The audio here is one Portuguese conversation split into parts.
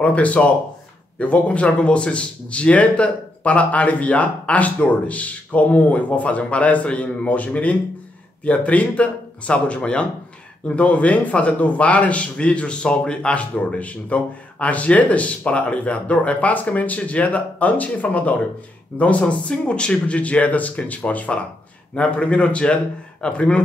Olá pessoal, eu vou compartilhar com vocês dieta para aliviar as dores. Como eu vou fazer uma palestra em Mogi Mirim, dia 30, sábado de manhã. Então eu venho fazendo vários vídeos sobre as dores. Então, as dietas para aliviar dor é basicamente dieta anti-inflamatória. Então são cinco tipos de dietas que a gente pode falar. Né? Primeiro dieta, primeiro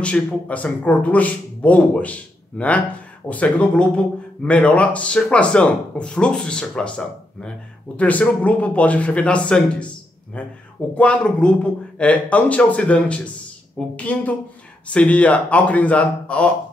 tipo são gorduras boas, né? O segundo grupo melhora a circulação, o fluxo de circulação. Né? O terceiro grupo pode refinar sangues. Né? O quarto grupo é antioxidantes. O quinto seria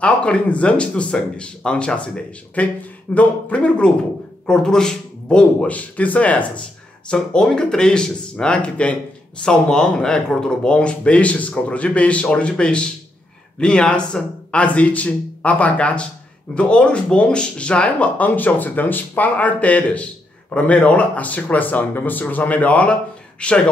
alcalinizante dos sangues, antiacidez, ok? Então, primeiro grupo, gorduras boas, que são essas? São ômega 3, né? Que tem salmão, né? Gordura bons, peixes, gordura de peixe, óleo de peixe, linhaça, azeite, abacate, então, óleos bons já é uma antioxidante para artérias, para melhorar a circulação. Então, a circulação melhora, chega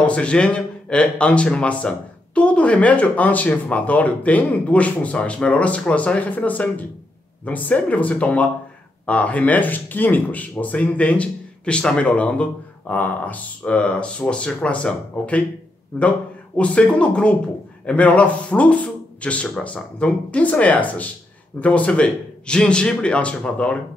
oxigênio, é anti-inflamação. Todo remédio anti-inflamatório tem duas funções, melhora a circulação e refina sangue. Então, sempre você toma ah, remédios químicos, você entende que está melhorando a, a, a sua circulação, ok? Então, o segundo grupo é melhorar o fluxo de circulação. Então, quem são essas? Então, você vê gengibre anti-inflamatório,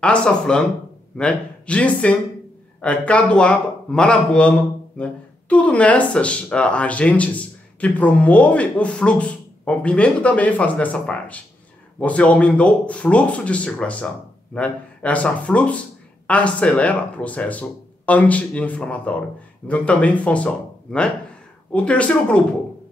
açafrão, né? ginseng, é, caduaba, marabuama, né? tudo nessas uh, agentes que promovem o fluxo. O pimenta também faz nessa parte. Você aumentou o fluxo de circulação. Né? Essa fluxo acelera o processo anti-inflamatório. Então também funciona. Né? O terceiro grupo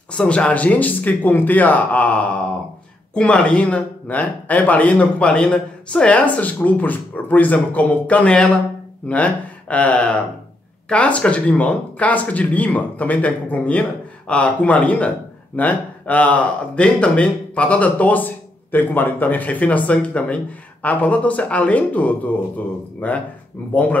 são os agentes que contêm a, a cumarina, né? heparina, cumarina, são esses grupos, por exemplo, como canela, né? É, casca de limão, casca de lima, também tem curcumina, a cumarina, né? Ah, tem também batata doce, tem cumarina também, refina sangue também. A batata doce, além do, do, do né, bom para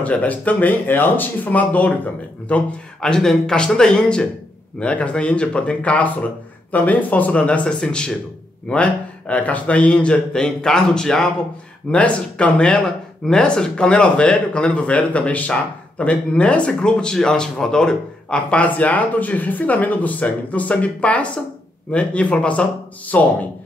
diabetes, também é anti-inflamatório também. Então, a gente tem castanha da Índia, né? Castanha da Índia tem cápsula, também funciona nesse sentido não é? é caixa da Índia, tem carne do diabo, nessa canela, nessa canela velho, canela do velho também chá, também nesse grupo de anti-inflamatório, baseado de refinamento do sangue. Então o sangue passa, né, e a inflamação some.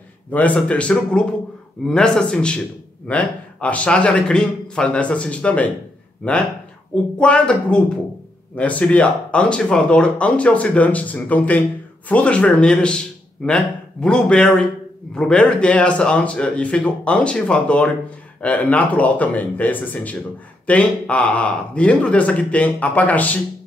Então esse é o terceiro grupo nesse sentido, né? A chá de alecrim faz nesse sentido também, né? O quarto grupo, né, seria anti-inflamatório, antioxidantes. Então tem frutas vermelhas, né? Blueberry, Blueberry tem essa anti, eh, efeito anti-inflamatório é, natural também, tem esse sentido. Tem, a, dentro dessa aqui tem abacaxi,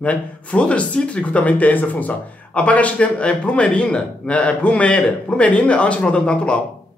né? Frutas cítricas também tem essa função. Abacaxi tem é, plumerina, né? É plumera. Plumerina é anti-inflamatório natural.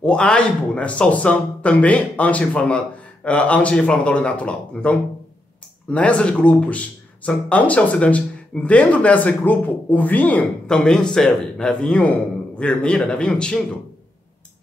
O aibo, né? Salsão, também uh, anti-inflamatório natural. Então, nesses grupos, são antioxidantes. Dentro desse grupo, o vinho também serve, né? Vinho vermelha, né? Vinho tinto,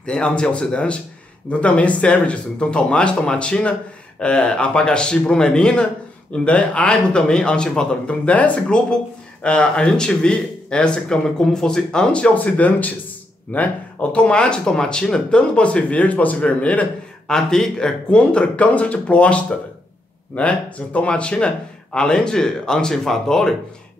tem antioxidante, então também serve disso. Então tomate, tomatina, é, abacaxi, bromelina, então aibo também anti-inflamatório. Então desse grupo é, a gente vê essa como, como fosse antioxidantes, né? O tomate, tomatina, tanto pode ser verde, pode ser vermelha, até é, contra câncer de próstata, né? Então, tomatina, além de anti-inflamatório,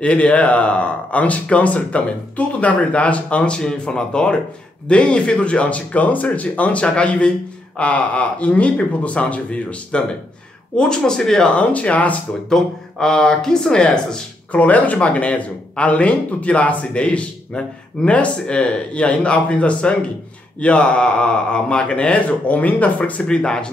ele é uh, anti-câncer também. Tudo, na verdade, anti-inflamatório. Tem efeito de anti-câncer, de anti-HIV, uh, uh, inibe a produção de vírus também. O último seria antiácido. Então, uh, quem são essas? Cloreto de magnésio, além de tirar a acidez, né? Nesse, eh, e ainda alcaliniza sangue, e a, a, a, magnésio aumenta a flexibilidade.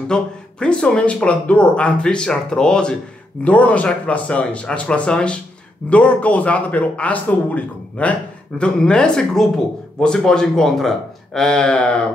Então, principalmente para dor, artrite, artrose, dor nas articulações, articulações, dor causada pelo ácido úrico, né? Então, nesse grupo, você pode encontrar é,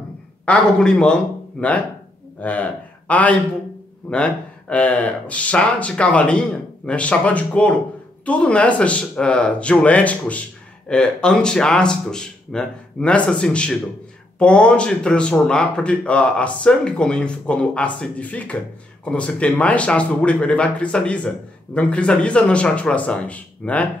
água com limão, né? É, aipo, né? É, chá de cavalinha, né? chapéu de couro, tudo nesses uh, diuréticos é, antiácidos, né? Nesse sentido, pode transformar, porque uh, a sangue, quando, quando acidifica, quando você tem mais ácido úrico, ele vai cristalizar. Então, cristaliza nas articulações, né?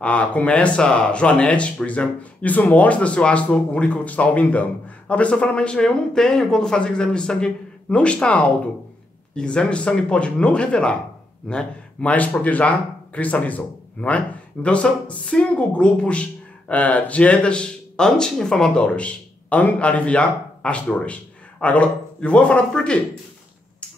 Ah, começa joanete, por exemplo. Isso mostra se o ácido úrico está aumentando. A pessoa fala, mas eu não tenho, quando fazer exame de sangue, não está alto. exame de sangue pode não revelar, né? Mas porque já cristalizou, não é? Então são cinco grupos uh, dietas anti-inflamatórias, aliviar as dores. Agora, eu vou falar por quê.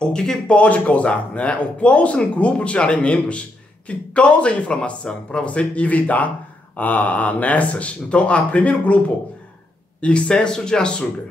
O que, que pode causar, né? Quais são grupos de alimentos que causam inflamação para você evitar ah, nessas. Então, o primeiro grupo, excesso de açúcar,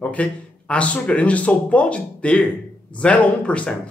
ok? Açúcar a gente só pode ter 0,1%.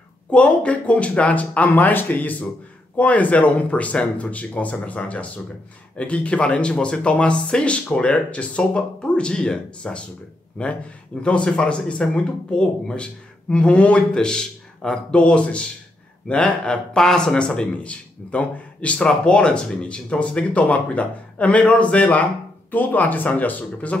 Qualquer quantidade a mais que isso, qual é 0,1% de concentração de açúcar? É equivalente a você tomar 6 colheres de sopa por dia de açúcar, né? Então você fala assim, isso é muito pouco, mas muitas uh, doses, né, uh, passa nessa limite. Então extrapola esse limite. Então você tem que tomar cuidado. É melhor zelar tudo adição de açúcar. A pessoa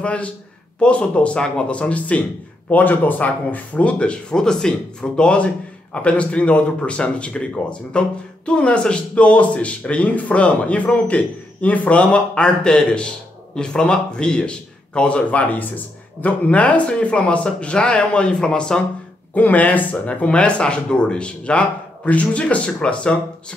faz, posso adoçar com adoção de sim. Pode adoçar com frutas, frutas sim, frutose apenas 38% de glicose. Então, tudo nessas doces, ele inflama. Inflama o quê? Inflama artérias, inflama vias, causa varizes. Então, nessa inflamação, já é uma inflamação, começa, né? Começa as dores, já prejudica a circulação, se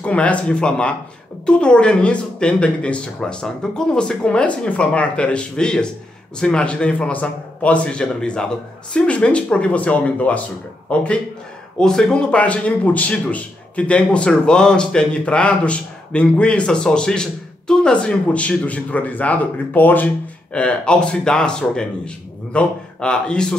começa a inflamar. Todo organismo tem, que ter circulação. Então, quando você começa a inflamar artérias vias, você imagina a inflamação pode ser generalizada simplesmente porque você aumentou o açúcar, ok? O segundo parte, embutidos, que tem conservante, tem nitrados, linguiça, salsicha, tudo esses embutidos industrializados, ele pode é, oxidar seu organismo. Então, ah, isso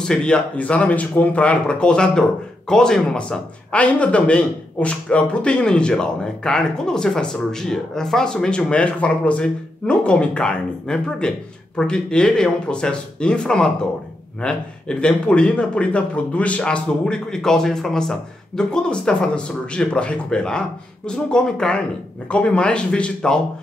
seria exatamente o contrário para causar dor, causa inflamação. Ainda também, os, a proteína em geral, né? Carne, quando você faz cirurgia, é, facilmente o médico fala para você, não come carne, né? Por quê? Porque ele é um processo inflamatório. Né? Ele tem purina, a purina produz ácido úrico e causa inflamação. Então, quando você está fazendo cirurgia para recuperar, você não come carne, né? come mais vegetal,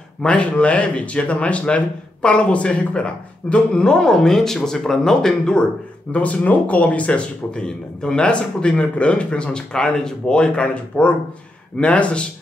mais leve, dieta mais leve para você recuperar. Então, normalmente, você para não ter dor, então você não come excesso de proteína. Então, nessa proteína grande, principalmente carne de boi, carne de porco, nessas,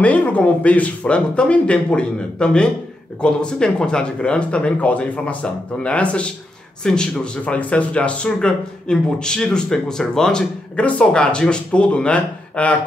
mesmo como peixe, frango, também tem purina. Também, quando você tem quantidade grande, também causa inflamação. Então, nessas sentido. Você fala excesso de açúcar, embutidos, tem conservante, aqueles salgadinhos todo, né?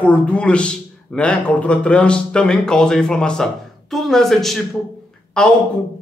Gorduras, né? Gordura trans também causa inflamação. Tudo nesse tipo, álcool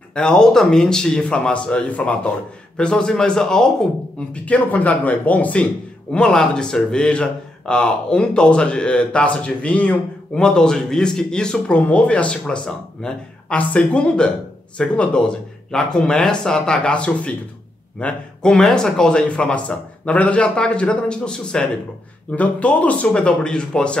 é altamente eh, inflamatório. Pessoal, assim, mas álcool, uma pequena quantidade não é bom? Sim. Uma lata de cerveja, uh, um taça de, uh, taça de vinho, uma dose de whisky, isso promove a circulação, né? A segunda, segunda dose, já começa a atacar seu fígado, né? Começa a causar inflamação. Na verdade, ataca diretamente no seu cérebro. Então, todo o seu metabolismo pode ser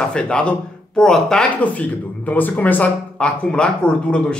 afetado por ataque do fígado. Então, você começa a acumular gordura no,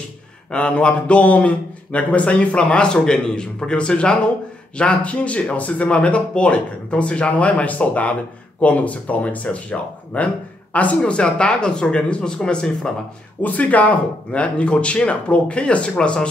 uh, no abdômen, né? Começa a inflamar seu organismo, porque você já não já atinge o sistema metabólico. Então, você já não é mais saudável quando você toma excesso de álcool, né? Assim que você ataca o seu organismo, você começa a inflamar. O cigarro, né, nicotina, bloqueia a circulação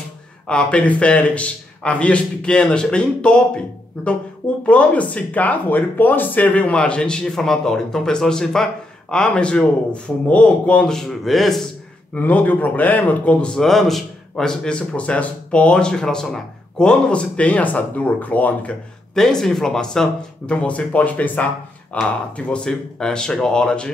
a periféricas, a vias pequenas, ele entope. Então, o próprio cigarro, ele pode servir um agente inflamatório. Então, pessoas se falam, ah, mas eu fumou quantas vezes, não deu problema, quantos anos, mas esse processo pode relacionar. Quando você tem essa dor crônica, tem essa inflamação, então você pode pensar ah, que você eh, chegou a hora de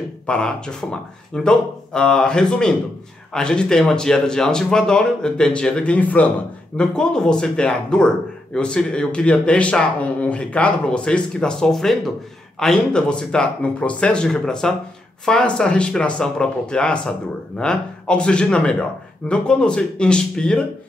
parar de fumar. Então, ah, resumindo, a gente tem uma dieta de anti-inflamatório, tem dieta que inflama. Então, quando você tem a dor, eu, eu queria deixar um, um recado para vocês que está sofrendo, ainda você está no processo de recuperação, faça a respiração para bloquear essa dor, né? Oxigênio é melhor. Então, quando você inspira,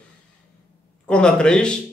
quando dá três,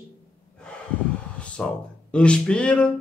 solta. Inspira,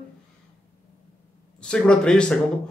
segura três segundos,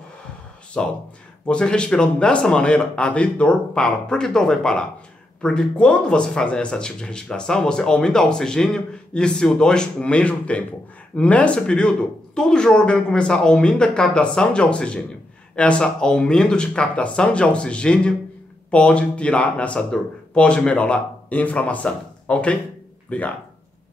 solta. Você respirando dessa maneira, a dor para. Por que dor vai parar? Porque quando você faz esse tipo de respiração, você aumenta o oxigênio e CO2 ao mesmo tempo. Nesse período, todo o órgão começa a aumentar a captação de oxigênio. Esse aumento de captação de oxigênio pode tirar nessa dor, pode melhorar a inflamação. Ok? Obrigado.